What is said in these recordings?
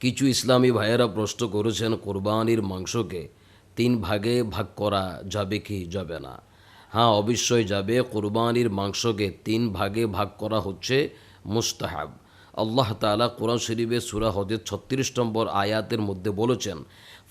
কিছু ইসলামী ভাইয়েরা প্রশ্ন করেছেন, কোরবানির মাংসকে তিন ভাগে ভাগ করা যাবে কি যাবে না? হ্যাঁ অবশ্যই যাবে। কোরবানির মাংসকে তিন ভাগে ভাগ করা হচ্ছে মুস্তাহাব। আল্লাহ তাআলা কোরআন শরীফে সুরা হজের ছত্রিশ নম্বর আয়াতের মধ্যে বলেছেন,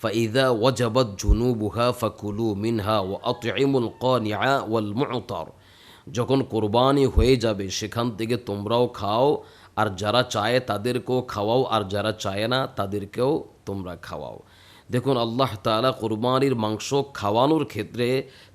ফাইদা ওয়াজাবাত জুনুবুহা ফাকুলু মিনহা ও আতইমুল কানিআ ওয়াল মুতার। যখন কোরবানি হয়ে যাবে, সেখান থেকে তোমরাও খাও আর যারা চায় তাদেরকেও খাওয়াও, আর যারা চায় না তাদেরকেও তোমরা খাওয়াও। দেখুন, আল্লাহ তাআলা কোরবানির মাংস খাওয়ানোর ক্ষেত্রে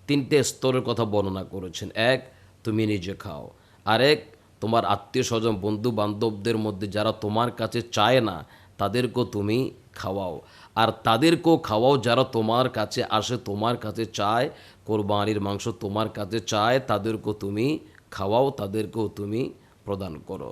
তিনটে স্তরের কথা বর্ণনা করেছেন। এক, তুমি নিজে খাও। আরেক তোমার আত্মীয় স্বজন বন্ধু বান্ধবদের মধ্যে যারা তোমার কাছে চায় না, তাদেরকেও তুমি খাওয়াও। আর তাদেরকেও খাওয়াও যারা তোমার কাছে আসে, তোমার কাছে চায়, কোরবানির মাংস তোমার কাছে চায়, তাদেরকেও তুমি খাওয়াও, তাদেরকেও তুমি প্রদান করো।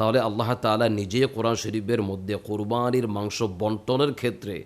তাহলে আল্লাহ তাআলা নিজে কোরআন শরীফের মধ্যে কোরবানির মাংস বন্টনের ক্ষেত্রে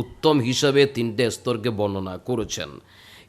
উত্তম হিসাবে তিনটে স্তরকে বর্ণনা করেছেন।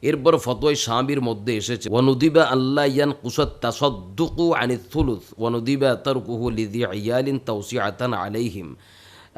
এরপর ফতোয় স্বামীর মধ্যে এসেছে, ওয়ানুদিবা আল্লাহ ইয়ান কুসাত তাসদ্দুকু আনি থুলুস ওয়ানুদিবা তার কুহু লিদি ইয়ালিন তাউসি আতান আলাইহিম।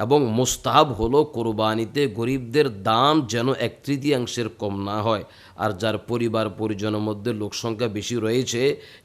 এবং মোস্তাহাব হলো, কোরবানিতে গরিবদের দান যেন এক তৃতীয়াংশের কম না হয়, আর যার পরিবার পরিজনের মধ্যে লোকসংখ্যা বেশি রয়েছে,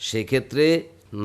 সেক্ষেত্রে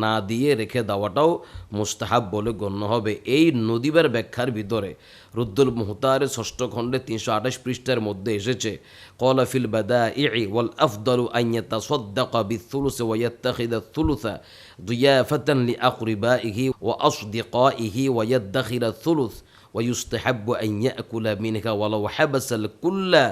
না দিয়ে রেখে দেওয়াটাও মুস্তাহাব বলে গণ্য হবে। এই নদীবার ব্যাখ্যার ভিতরে রুদ্দুল মুহতারের ষষ্ঠ খণ্ডে তিনশো আঠাশ পৃষ্ঠার মধ্যে এসেছে কলাফিল বাদা ই ওয়াল আফদলু আইয়াতা সদ্দাকা বিথুলুস ওয়াত্তাখিদা থুলুসা দুয়াফাতান লি আকরিবাইহি ওয়া আসদিকাইহি ওয়াত্তাখিরা থুলুস ওয়ুস্তাহাব্য আইয়াকুলা মিনহা ওয়ালাউ হ্যাবাসাল কুল্লা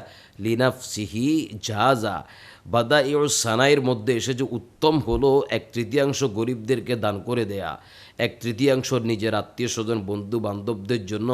লিনাফসিহি জাহাজা বাদা ইউ সানাইয়ের মধ্যে এসে যে উত্তম হলো, এক তৃতীয়াংশ গরিবদেরকে দান করে দেয়া। এক তৃতীয়াংশ নিজের আত্মীয় স্বজন বন্ধু বান্ধবদের জন্য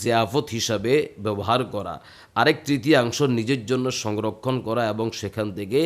জিয়াফত হিসাবে ব্যবহার করা। আরেক তৃতীয়াংশ নিজের জন্য সংরক্ষণ করা এবং সেখান থেকে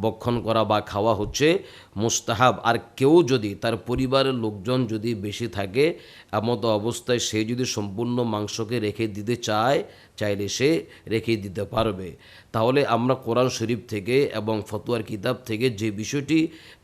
বক্ষণ করা বা খাওয়া হচ্ছে মুস্তাহাব। আর কেউ যদি, তার পরিবারের লোকজন যদি বেশি থাকে, এমতো অবস্থায় সে যদি সম্পূর্ণ সম্পূর্ণ মাংসকে রেখে দিতে চায়, চাইলে সে রেখে দিতে পারবে। তাহলে আমরা কোরআন শরীফ থেকে এবং ফতুয়ার কিতাব থেকে যে বিষয়টি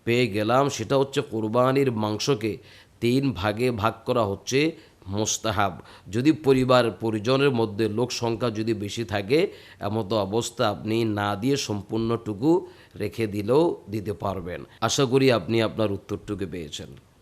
পেয়ে গেলাম, সেটা হচ্ছে কোরবানির মাংসকে তিন ভাগে ভাগ করা হচ্ছে মোস্তাহাব। যদি পরিবার, পরিজনের মধ্যে লোক সংখ্যা যদি বেশি থাকে, এমতো অবস্থা আপনি না দিয়ে সম্পূর্ণটুকু রেখে দিলেও দিতে পারবেন। আশা করি আপনি আপনার উত্তরটুকু পেয়েছেন।